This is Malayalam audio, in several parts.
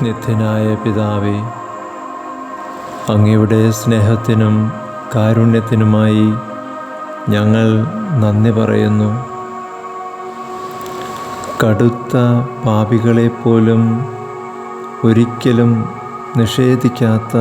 നിത്യനായ പിതാവേ അങ്ങയുടെ സ്നേഹത്തിനും കാരുണ്യത്തിനുമായി ഞങ്ങൾ നന്ദി പറയുന്നു. കടുത്ത പാപികളെപ്പോലും ഒരിക്കലും നിഷേധിക്കാത്ത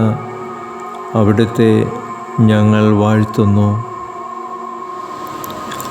അവിടുത്തെ ഞങ്ങൾ വാഴ്ത്തുന്നു.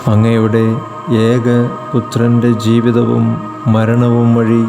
അങ്ങയുടെ ഏക പുത്രന്റെ ജീവിതവും മരണവും വഴി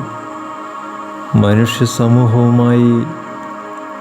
മനുഷ്യ സമൂഹവുമായി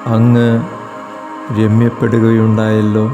അങ്ങ് രമ്യപ്പെടുകയുണ്ടായല്ലോ.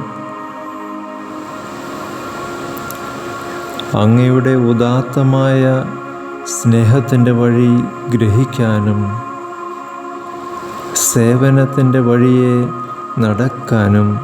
അങ്ങയുടെ ഉദാത്തമായ സ്നേഹത്തിന്റെ വഴി ഗ്രഹിക്കാനും സേവനത്തിന്റെ വഴിയെ നടക്കാനും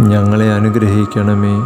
ഞങ്ങളെ അനുഗ്രഹിക്കണമേ.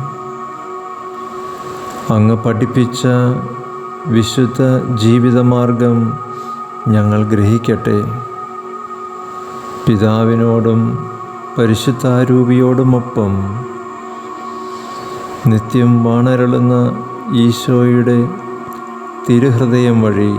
അങ്ങ് പഠിപ്പിച്ച വിശുദ്ധ ജീവിതമാർഗം ഞങ്ങൾ ഗ്രഹിക്കട്ടെ. പിതാവിനോടും പരിശുദ്ധാരൂപിയോടുമൊപ്പം നിത്യം വാണരളുന്ന ഈശോയുടെ തിരുഹൃദയം വഴി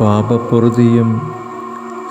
പാപപ്പൊറുതിയും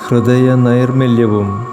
ഹൃദയ നൈർമല്യവും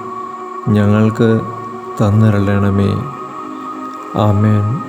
ഞങ്ങൾക്ക് തന്നിരളണമേ. ആമേൻ.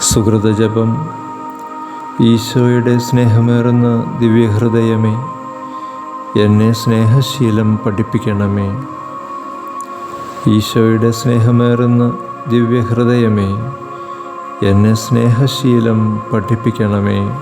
സുഹൃതജപം ഈശോയുടെ സ്നേഹമേറുന്ന ദിവ്യഹൃദയമേ എന്നെ സ്നേഹശീലം പഠിപ്പിക്കണമേ. ഈശോയുടെ സ്നേഹമേറുന്ന ദിവ്യഹൃദയമേ എന്നെ സ്നേഹശീലം പഠിപ്പിക്കണമേ.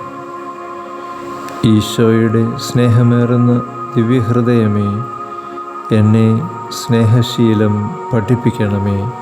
ഈശോയുടെ സ്നേഹമേറുന്ന ദിവ്യഹൃദയമേ എന്നെ സ്നേഹശീലം പഠിപ്പിക്കണമേ.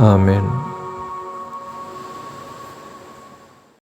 ആമേൻ.